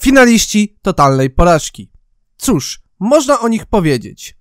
Finaliści totalnej porażki. Cóż, można o nich powiedzieć.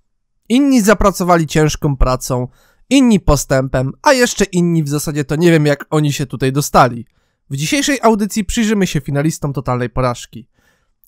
Inni zapracowali ciężką pracą, inni postępem, a jeszcze inni w zasadzie to nie wiem jak oni się tutaj dostali. W dzisiejszej audycji przyjrzymy się finalistom totalnej porażki.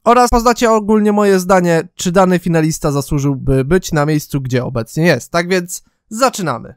Oraz poznacie ogólnie moje zdanie, czy dany finalista zasłużyłby być na miejscu, gdzie obecnie jest. Tak więc zaczynamy.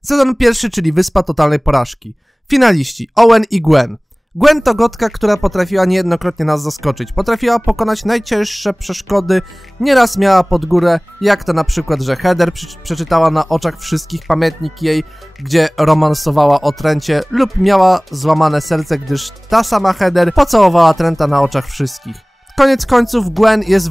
Sezon pierwszy, czyli Wyspa Totalnej Porażki. Finaliści Owen i Gwen. Gwen to gotka, która potrafiła niejednokrotnie nas zaskoczyć. Potrafiła pokonać najcięższe przeszkody, nieraz miała pod górę, jak to na przykład, że Heather przeczytała na oczach wszystkich pamiętnik jej, gdzie romansowała o Trencie, lub miała złamane serce, gdyż ta sama Heather pocałowała Trenta na oczach wszystkich. Koniec końców Gwen jest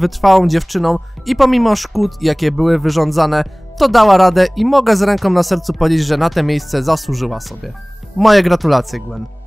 wytrwałą dziewczyną i pomimo szkód, jakie były wyrządzane, to dała radę i mogę z ręką na sercu powiedzieć, że na te miejsce zasłużyła sobie. Moje gratulacje, Gwen.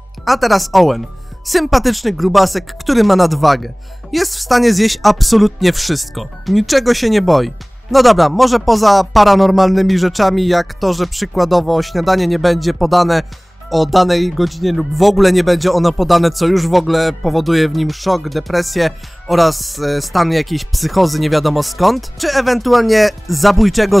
A teraz Owen. Sympatyczny grubasek, który ma nadwagę. Jest w stanie zjeść absolutnie wszystko. Niczego się nie boi. No dobra, może poza paranormalnymi rzeczami, jak to, że przykładowo śniadanie nie będzie podane o danej godzinie lub w ogóle nie będzie ono podane, co już w ogóle powoduje w nim szok, depresję oraz e, stan jakiejś psychozy nie wiadomo skąd, czy ewentualnie zabójczego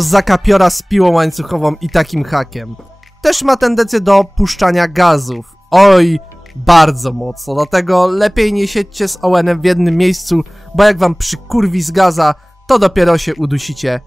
zakapiora z piłą łańcuchową i takim hakiem. Też ma tendencję do puszczania gazów. Oj, bardzo mocno, dlatego lepiej nie siedźcie z Owenem w jednym miejscu, bo jak wam przykurwi z gaza, to dopiero się udusicie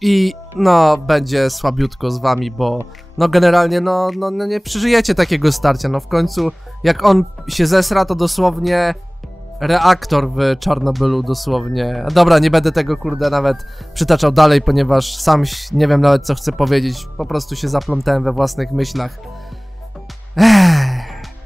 i no, będzie słabiutko z wami, bo no generalnie no, no, no nie przeżyjecie takiego starcia, no w końcu jak on się zesra, to dosłownie reaktor w Czarnobylu dosłownie. Dobra, nie będę tego kurde nawet przytaczał dalej, ponieważ sam nie wiem nawet co chcę powiedzieć, po prostu się zaplątałem we własnych myślach.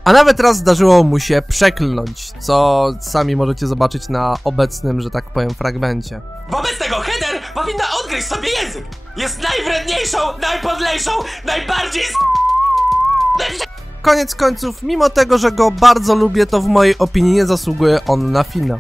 A nawet raz zdarzyło mu się przeklnąć, co sami możecie zobaczyć na obecnym, że tak powiem, fragmencie. Wobec tego Heather powinna odgryźć sobie język! Jest najwredniejszą, najpodlejszą, najbardziej s... Koniec końców, mimo tego, że go bardzo lubię, to w mojej opinii nie zasługuje on na finał.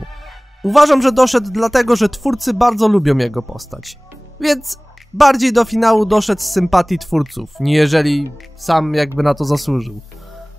Uważam, że doszedł dlatego, że twórcy bardzo lubią jego postać. Więc bardziej do finału doszedł z sympatii twórców, jeżeli sam jakby na to zasłużył.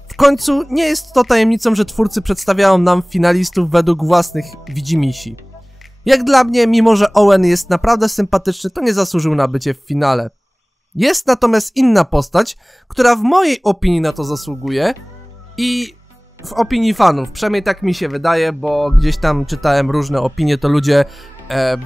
W końcu nie jest to tajemnicą, że twórcy przedstawiają nam finalistów według własnych widzimisi. Jak dla mnie, mimo że Owen jest naprawdę sympatyczny, to nie zasłużył na bycie w finale. Jest natomiast inna postać, która w mojej opinii na to zasługuje i w opinii fanów, przynajmniej tak mi się wydaje, bo gdzieś tam czytałem różne opinie, to ludzie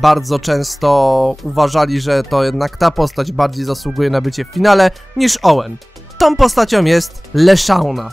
bardzo często uważali, że to jednak ta postać bardziej zasługuje na bycie w finale niż Owen. Tą postacią jest Leszauna.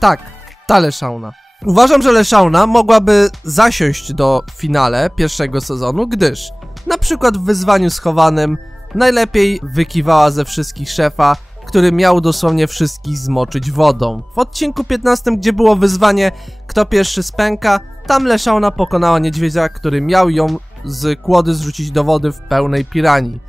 Tak, ta Leszauna. Uważam, że Leszauna mogłaby zasiąść do finale pierwszego sezonu, gdyż na przykład w wyzwaniu schowanym najlepiej wykiwała ze wszystkich szefa, który miał dosłownie wszystkich zmoczyć wodą. W odcinku 15, gdzie było wyzwanie kto pierwszy spęka, tam Leszauna pokonała niedźwiedzia, który miał ją z kłody zrzucić do wody w pełnej piranii.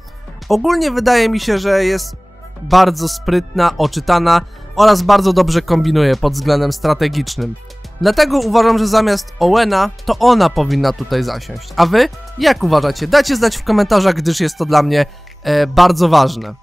Ogólnie wydaje mi się, że jest bardzo sprytna, oczytana oraz bardzo dobrze kombinuje pod względem strategicznym. Dlatego uważam, że zamiast Owena, to ona powinna tutaj zasiąść. A wy? Jak uważacie? Dajcie znać w komentarzach, gdyż jest to dla mnie e, bardzo ważne.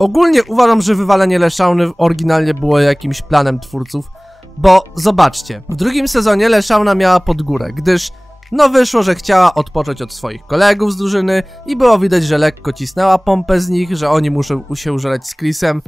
Ogólnie uważam, że wywalenie Leszauny oryginalnie było jakimś planem twórców, bo zobaczcie, w drugim sezonie Leszauna miała pod górę, gdyż no wyszło, że chciała odpocząć od swoich kolegów z drużyny i było widać, że lekko cisnęła pompę z nich, że oni muszą się użerać z Chrisem,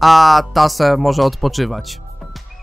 a Tase może odpoczywać.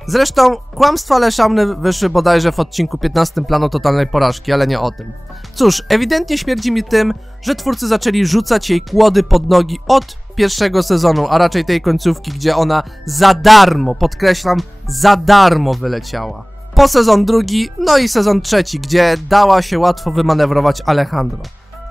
Zresztą kłamstwa Leszamny wyszły bodajże w odcinku 15 planu totalnej porażki, ale nie o tym. Cóż, ewidentnie śmierdzi mi tym, że twórcy zaczęli rzucać jej kłody pod nogi od pierwszego sezonu, a raczej tej końcówki, gdzie ona za darmo, podkreślam, za darmo wyleciała. Po sezon drugi, no i sezon trzeci, gdzie dała się łatwo wymanewrować Alejandro.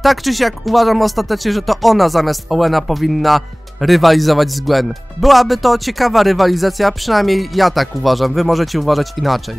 Tak czy siak uważam ostatecznie, że to ona zamiast Owena powinna rywalizować z Gwen. Byłaby to ciekawa rywalizacja, przynajmniej ja tak uważam, wy możecie uważać inaczej.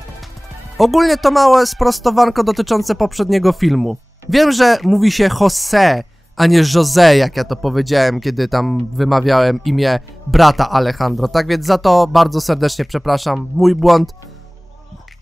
Ogólnie to małe sprostowanko dotyczące poprzedniego filmu. Wiem, że mówi się Jose, a nie Jose, jak ja to powiedziałem, kiedy tam wymawiałem imię brata Alejandro. Tak więc za to bardzo serdecznie przepraszam, mój błąd.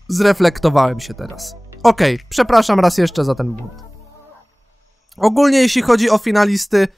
Zreflektowałem się teraz. Okej, okay, przepraszam raz jeszcze za ten błąd. Ogólnie jeśli chodzi o finalisty,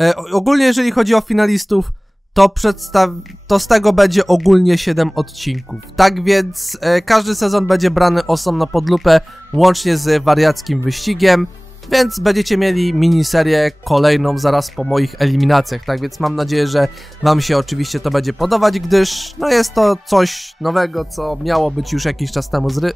E, ogólnie jeżeli chodzi o finalistów, to przedstaw... to z tego będzie ogólnie 7 odcinków. Tak więc e, każdy sezon będzie brany osobno pod lupę, łącznie z wariackim wyścigiem. Więc będziecie mieli miniserię kolejną zaraz po moich eliminacjach, tak więc mam nadzieję, że wam się oczywiście to będzie podobać, gdyż no jest to coś nowego, co miało być już jakiś czas temu zre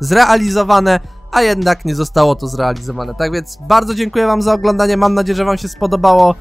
zrealizowane, a jednak nie zostało to zrealizowane. Tak więc bardzo dziękuję wam za oglądanie, mam nadzieję, że wam się spodobało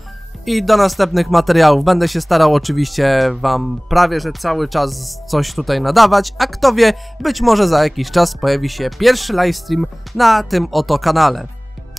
i do następnych materiałów. Będę się starał oczywiście wam prawie, że cały czas coś tutaj nadawać, a kto wie, być może za jakiś czas pojawi się pierwszy livestream na tym oto kanale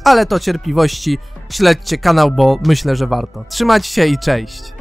ale to cierpliwości. Śledźcie kanał, bo myślę, że warto. Trzymajcie się i cześć!